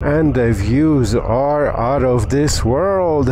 and the views are out of this world.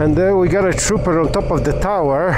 And then we got a trooper on top of the tower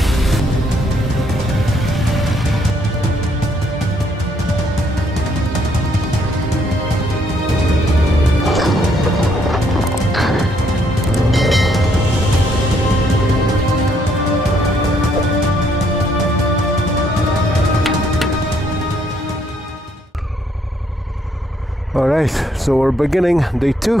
so we're beginning day two,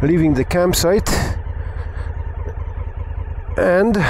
leaving the campsite, and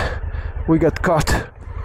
we got caught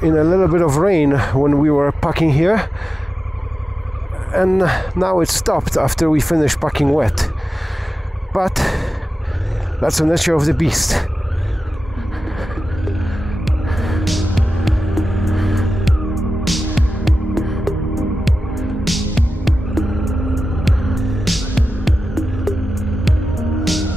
in a little bit of rain when we were packing here, and now it stopped after we finished packing wet. But that's the nature of the beast.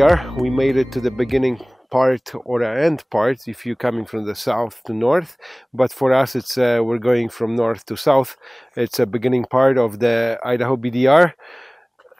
We are. We made it to the beginning part or the end part if you're coming from the south to north. But for us, it's uh, we're going from north to south. It's a beginning part of the Idaho BDR.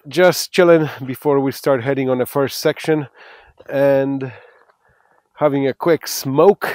Just chilling before we start heading on the first section and having a quick smoke.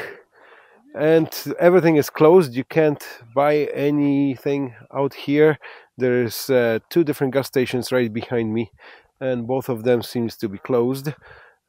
And everything is closed. You can't buy anything out here. There's uh, two different gas stations right behind me and both of them seems to be closed.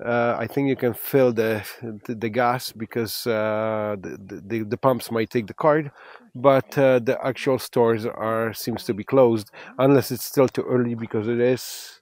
Uh, I think you can fill the the, the gas because uh, the, the the pumps might take the card, but uh, the actual stores are seems to be closed unless it's still too early because it is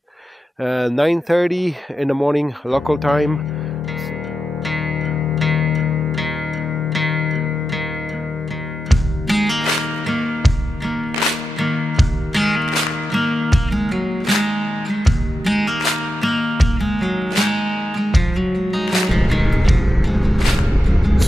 9:30 in the morning local time.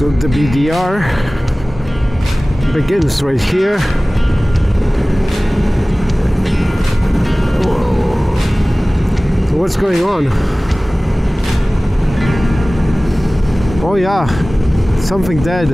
So the BDR begins right here. Whoa. What's going on? Oh yeah, something dead.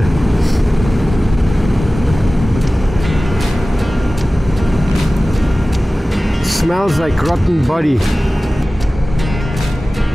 Smells like rotten body.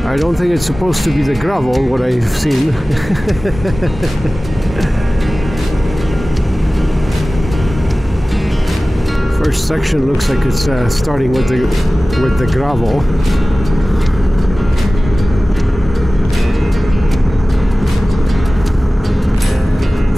I don't think it's supposed to be the gravel, what I've seen. First section looks like it's uh, starting with the with the gravel.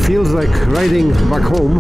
Feels like riding back home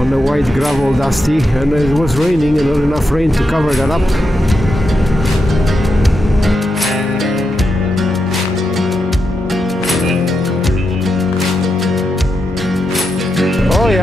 on the white gravel dusty and it was raining and not enough rain to cover that up.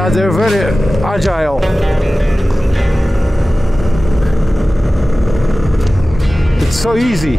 Yeah, they're very agile. It's so easy.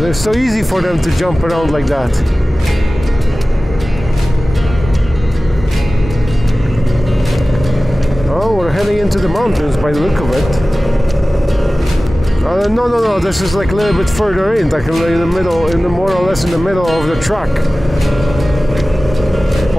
They're so easy for them to jump around like that. Oh, we're heading into the mountains by the look of it. Uh, no, no, no. This is like a little bit further in, like in the middle, in the more or less in the middle of the track.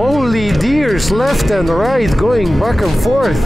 Holy deers, left and right, going back and forth.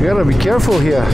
You gotta be careful here.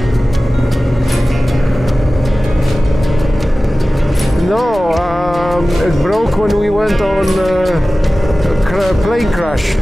No, um, it broke when we went on uh, plane crash,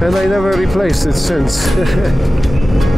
and I never replaced it since.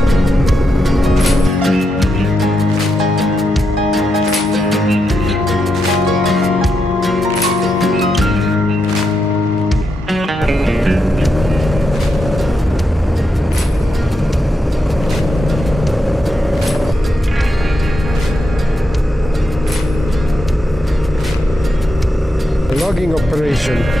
logging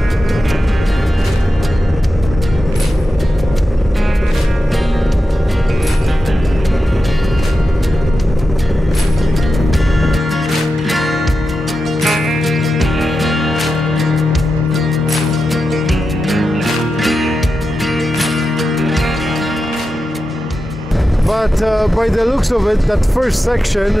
uh, by the looks of it, that first section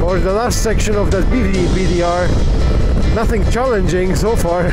or the last section of that BD, BDR, nothing challenging so far.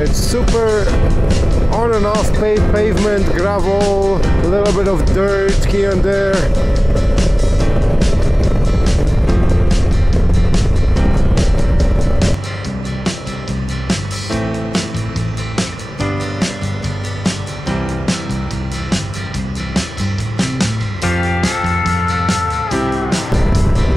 It's super on and off pavement, gravel, a little bit of dirt here and there.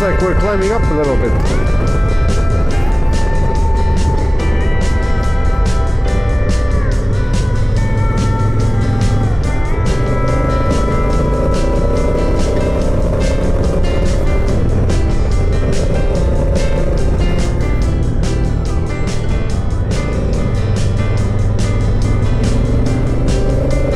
Looks like we're climbing up a little bit.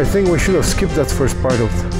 I think we should have skipped that first part of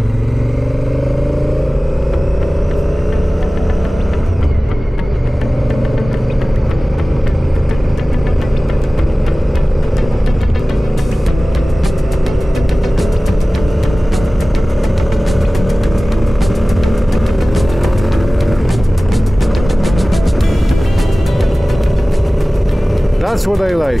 what I like.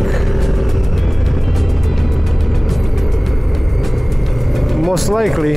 Most likely.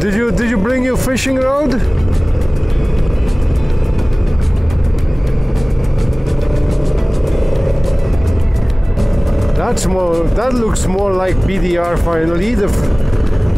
Did you did you bring your fishing rod? That's more. That looks more like BDR finally. The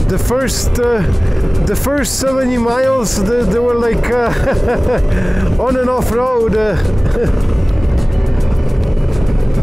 the first uh, the first 70 miles they, they were like uh, on and off road. Uh,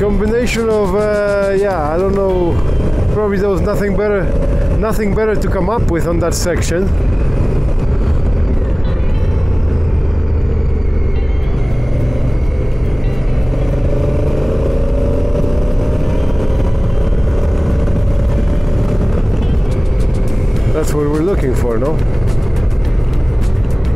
combination of uh, yeah I don't know probably there was nothing better nothing better to come up with on that section. That's what we're looking for no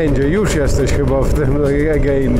Już jesteś chyba w tym again.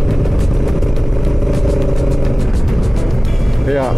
Ja,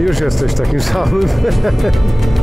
już jesteś takim samym.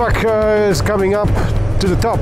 Uh, is coming up to the top.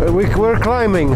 Uh, we, we're climbing.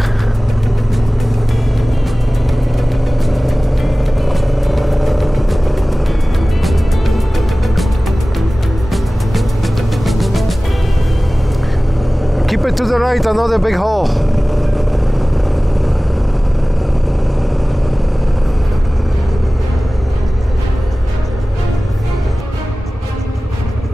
Keep it to the right, another big hole.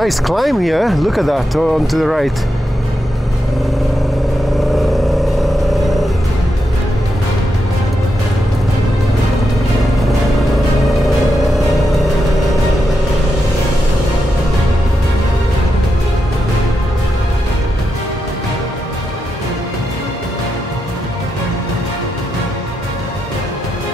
Nice climb here. Look at that on to the right.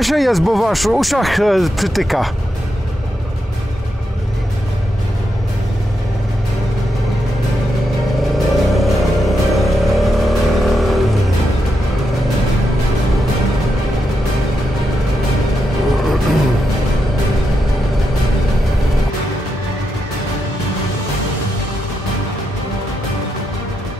Presze jest, bo wasz uszach e, przytyka.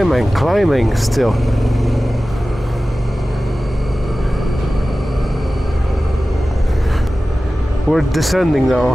Climbing, climbing still. We're descending now.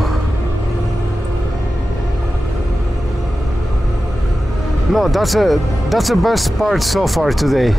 No, that's a that's the best part so far today.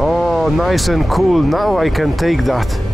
Oh, nice and cool. Now I can take that.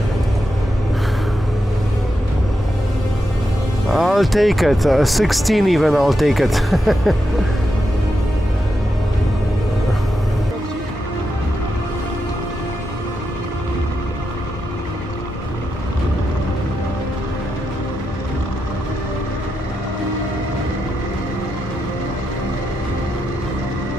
I'll take it. Uh, 16 even, I'll take it.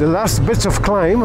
the last bits of climb.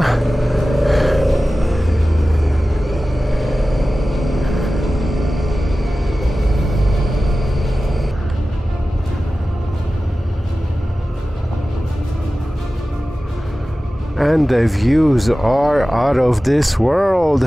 And the views are out of this world.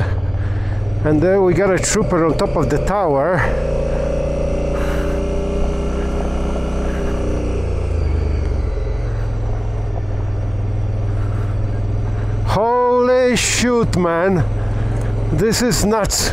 And then we got a trooper on top of the tower holy shoot man this is nuts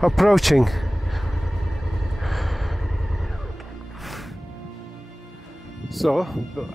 approaching So,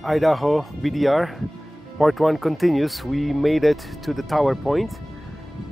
Idaho BDR part one continues. We made it to the tower point.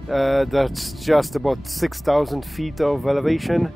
Uh, that's just about 6,000 feet of elevation,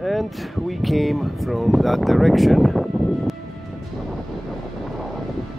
and we came from that direction.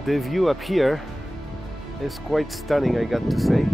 The view up here is quite stunning, I got to say.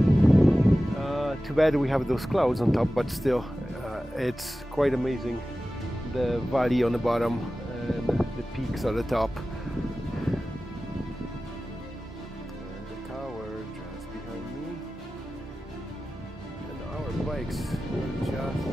Uh, too bad we have those clouds on top, but still, uh, it's quite amazing. The valley on the bottom and the peaks at the top. And the tower just behind me. And our bikes are just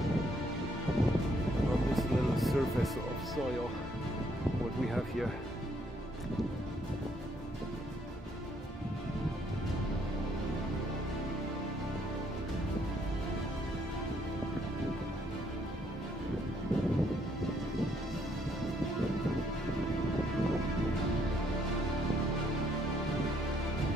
on this little surface of soil, what we have here.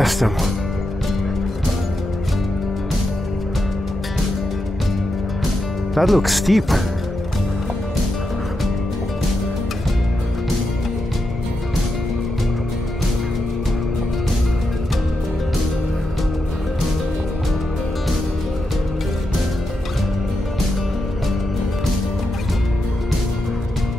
Jestem. That looks steep.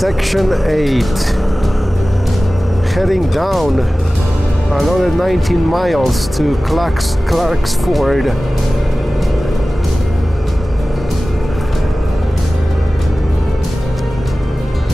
Section 8. Heading down another 19 miles to Clarks, Clarks Ford.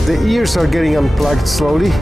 The ears are getting unplugged slowly.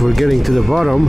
We're getting to the bottom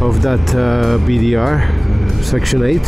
of that uh, BDR section 8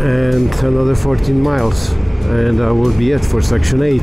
and another 14 miles and that will be it for section 8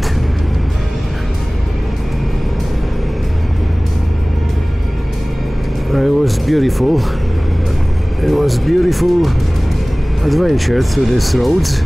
it was beautiful. It was beautiful adventure through these roads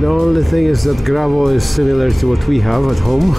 The only thing is that gravel is similar to what we have at home,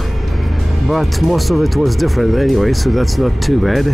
but most of it was different anyway, so that's not too bad.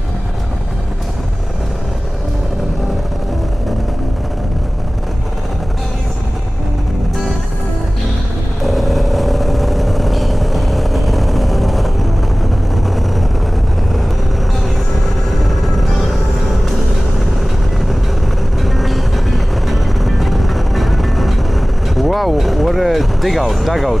What a dig out, dugout.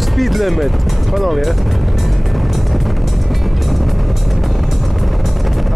Speed limit, panowie.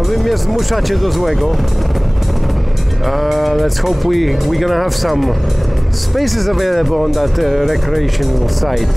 wy mnie zmuszacie do złego. Uh, let's hope we we're gonna have some spaces available on that uh, recreational site.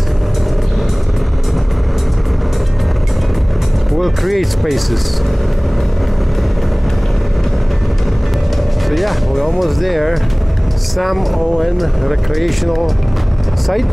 We'll create spaces. So yeah, we're almost there. Sam Owen recreational site.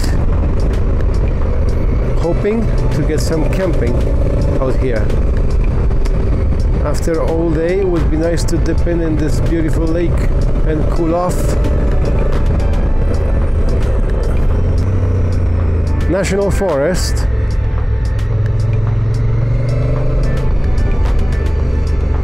Hoping to get some camping out here after all day it would be nice to dip in in this beautiful lake and cool off. National Forest.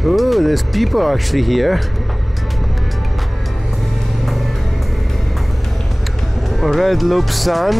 Oh, there's people actually here. Red Loop Sun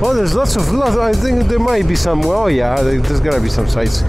Oh, there's lots of, lots, I think there might be some, well, oh, yeah, there's gotta be some sites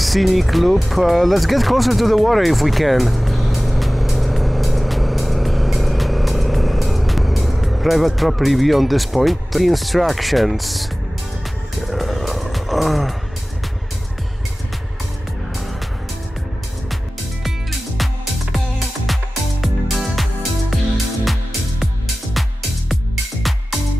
scenic loop. Uh, let's get closer to the water if we can. Private property beyond this point. The instructions.